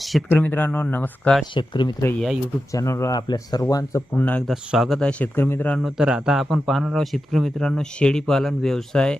शेतकरी मित्रांनो नमस्कार. शेतकरी मित्र या यूट्यूब चॅनलवर आपल्या सर्वांचं पुन्हा एकदा स्वागत आहे. शेतकरी मित्रांनो तर आता आपण पाहणार आहोत शेतकरी मित्रांनो शेळीपालन व्यवसाय.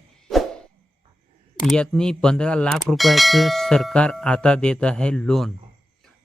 यातनी पंधरा लाख रुपयाचं सरकार आता देत आहे लोन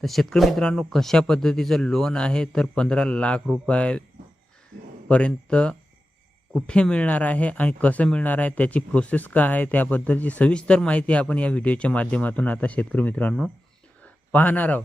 तर शेतकरी मित्रांनो कशा पद्धतीचं लोन आहे? तर पंधरा लाख रुपयापर्यंत कुठे मिळणार आहे आणि कसं मिळणार आहे? त्याची प्रोसेस काय आहे? त्याबद्दलची सविस्तर माहिती आपण या व्हिडिओच्या माध्यमातून आता शेतकरी मित्रांनो पाहणार आहोत.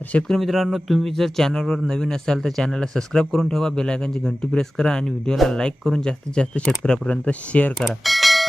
तर शेतकरी मित्रांनो तुम्ही जर चॅनलवर नवीन असाल तर चॅनलला सबस्क्राईब करून ठेवा बेलायकनची घंटी प्रेस करा आणि व्हिडिओला लाईक करून जास्तीत जास्त शेतकऱ्यापर्यंत शेअर करा.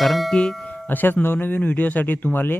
कारण की अशाच नवनवीन व्हिडिओसाठी तुम्हाला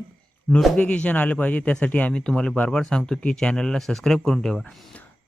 नोटिफिकेशन आले पाहिजे त्यासाठी आम्ही तुम्हाला बार बार सांगतो की चॅनलला सबस्क्राईब करून ठेवा.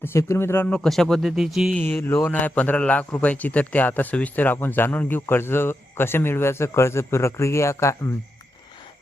तर शेतकरी मित्रांनो कशा पद्धतीची लोन आहे पंधरा लाख रुपयाची तर ते आता सविस्तर आपण जाणून घेऊ. कर्ज कसे मिळवायचं कर्ज प्रक्रिया का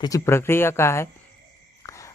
त्याची प्रक्रिया काय आहे?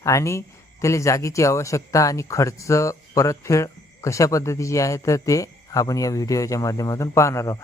आणि त्याला जागेची आवश्यकता आणि खर्च परतफेड कशा पद्धतीची आहे तर ते आपण या व्हिडिओच्या माध्यमातून पाहणार आहोत.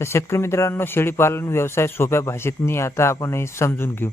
तर शेतकरी मित्रांनो शेळीपालन व्यवसाय सोप्या भाषेतनी आता आपण हे समजून घेऊ.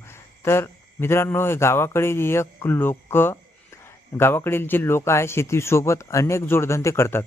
तर मित्रांनो हे गावाकडील एक लोक गावाकडील जे लोक आहे शेतीसोबत अनेक जोडधंदे करतात.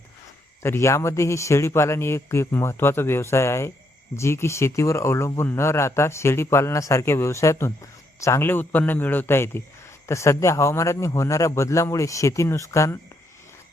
तर यामध्ये हे शेळीपालन एक एक महत्त्वाचा व्यवसाय आहे जी की शेतीवर अवलंबून न राहता शेळीपालनासारख्या व्यवसायातून चांगले उत्पन्न मिळवता येते. तर सध्या हवामानात होणाऱ्या बदलामुळे शेती नुकसान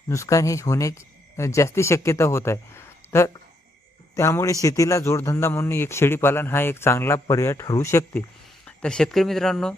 नुकसान हे होण्याची जास्त शक्यता होत आहे. तर त्यामुळे शेतीला जोडधंदा म्हणून एक शेळीपालन हा एक चांगला पर्याय ठरू शकते. तर शेतकरी मित्रांनो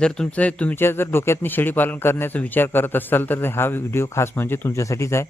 जर तुमचं तुमच्या जर डोक्यातनी शेळीपालन करण्याचा विचार करत असाल तर हा व्हिडिओ खास म्हणजे तुमच्यासाठीच आहे.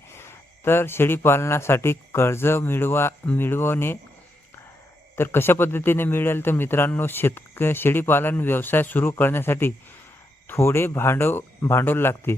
तर शेळीपालनासाठी कर्ज मिळवा मिळवणे तर कशा पद्धतीने मिळेल? तर मित्रांनो शेतक शेळीपालन व्यवसाय सुरू करण्यासाठी थोडे भांडव भांडवल लागते.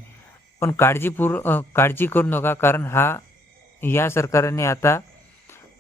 पण काळजीपूर काळजी करू नका कारण हा या सरकारने आता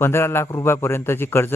पंधरा लाख रुपयापर्यंतचे कर्ज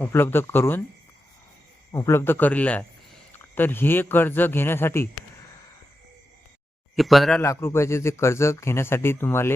उपलब्ध करून उपलब्ध करेलं आहे. तर हे कर्ज घेण्यासाठी हे पंधरा लाख रुपयाचे जे कर्ज घेण्यासाठी तुम्हाला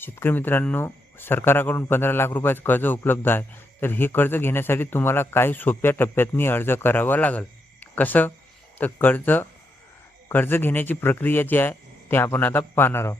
शेतकरी मित्रांनो सरकाराकडून पंधरा लाख रुपयाचं कर्ज उपलब्ध आहे. तर हे कर्ज घेण्यासाठी तुम्हाला काही सोप्या टप्प्यातनी अर्ज करावा लागेल. कसं? तर कर्ज कर्ज घेण्याची प्रक्रिया जी आहे ते आपण आता पाहणार आहोत.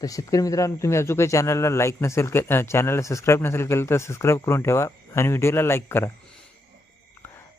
तर शेतकरी मित्रांनो तुम्ही अजून काही चॅनलला लाईक नसेल के चॅनलला सबस्क्राईब नसेल केलं तर सबस्क्राईब करून ठेवा आणि व्हिडिओला लाईक करा.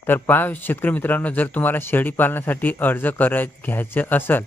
तर पहा शेतकरी मित्रांनो जर तुम्हाला शेळी पालनासाठी अर्ज कराय घ्यायचं असेल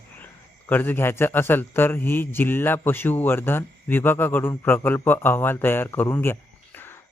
कर्ज घ्यायचं असेल तर ही जिल्हा पशुवर्धन विभागाकडून प्रकल्प अहवाल तयार करून घ्या.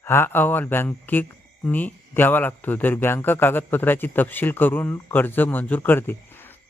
हा अहवाल बँकेनी द्यावा लागतो. तर बँक कागदपत्राची तपशील करून कर्ज मंजूर करते.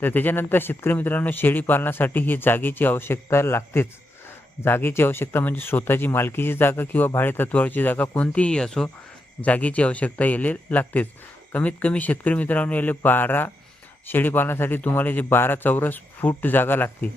तर त्याच्यानंतर शेतकरी मित्रांनो शेळी पालनासाठी ही जागेची आवश्यकता लागतेच. जागेची आवश्यकता म्हणजे स्वतःची मालकीची जागा किंवा भाडेतत्वावरची जागा कोणतीही असो जागेची आवश्यकता याले लागतेच. कमीत कमी शेतकरी मित्रांनो याले बारा शेळी पालनासाठी तुम्हाला जे बारा चौरस फूट जागा लागते.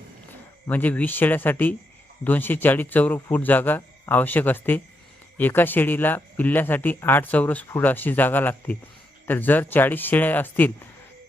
म्हणजे वीस शेळ्यासाठी दोनशे चाळीस चौरस फूट जागा आवश्यक असते. एका शेळीला पिल्ल्यासाठी आठ चौरस फूट अशी जागा लागते. तर जर चाळीस शेळ्या असतील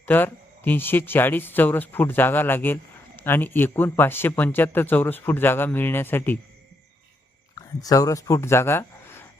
तर तीनशे चाळीस चौरस फूट जागा लागेल आणि एकूण पाचशे पंच्याहत्तर चौरस फूट जागा मिळण्यासाठी चौरस फूट जागा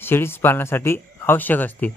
शेळीच पालनासाठी आवश्यक असते.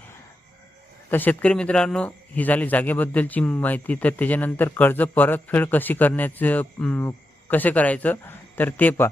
तर शेतकरी मित्रांनो ही झाली जागेबद्दलची माहिती. तर त्याच्यानंतर कर्ज परतफेड कशी करण्याचं कसे करायचं तर ते पहा.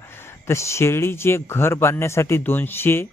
तर शेळीचे घर बांधण्यासाठी दोनशे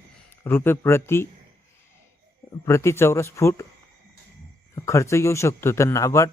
रुपये प्रति प्रति चौरस फूट खर्च येऊ शकतो. तर नाबार्ड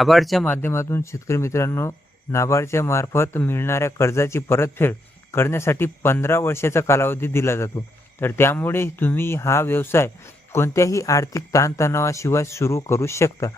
नाबार्डच्या माध्यमातून शेतकरी मित्रांनो नाबार्डच्या मार्फत मिळणाऱ्या कर्जाची परतफेड करण्यासाठी पंधरा वर्षाचा कालावधी दिला जातो. तर त्यामुळे तुम्ही हा व्यवसाय कोणत्याही आर्थिक ताणतणावाशिवाय सुरू करू शकता.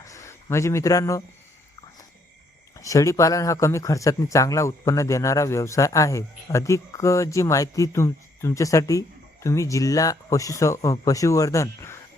म्हणजे मित्रांनो शेळीपालन हा कमी खर्चातून चांगला उत्पन्न देणारा व्यवसाय आहे. अधिक जी माहिती तुम तुमच्यासाठी तुम्ही जिल्हा पशु पशुवर्धन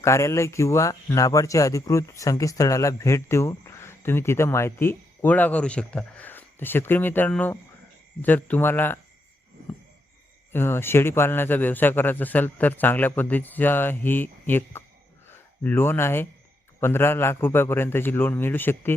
कार्यालय किंवा नाबार्डच्या अधिकृत संकेतस्थळाला भेट देऊन तुम्ही तिथं माहिती गोळा करू शकता. तर शेतकरी मित्रांनो जर तुम्हाला शेळी शेळीपालनाचा व्यवसाय करायचा असेल तर चांगल्या पद्धतीचा ही एक लोन आहे. पंधरा लाख रुपयापर्यंतची लोन मिळू शकते.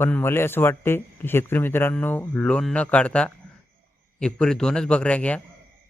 पण मला असं वाटते की शेतकरी मित्रांनो लोन न काढता एकपुरी दोनच बकऱ्या घ्या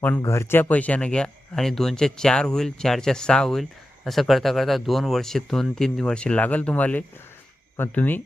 पण घरच्या पैशानं घ्या आणि दोनच्या चार होईल चारच्या सहा होईल असं करता करता दोन वर्षे दोन तीन वर्षे लागेल तुम्हाला. पण तुम्ही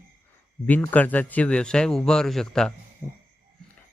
बिनकर्जाचे व्यवसाय उभारू शकता.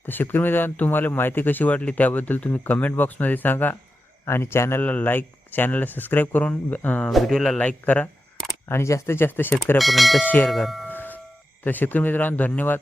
तर शेतकरी मित्रांनो तुम्हाला माहिती कशी वाटली त्याबद्दल तुम्ही कमेंट बॉक्समध्ये सांगा आणि चॅनलला लाईक चॅनलला सबस्क्राईब करून व्हिडिओला लाईक करा आणि जास्तीत जास्त शेतकऱ्यापर्यंत शेअर करा. तर शेतकरी मित्रांनो धन्यवाद.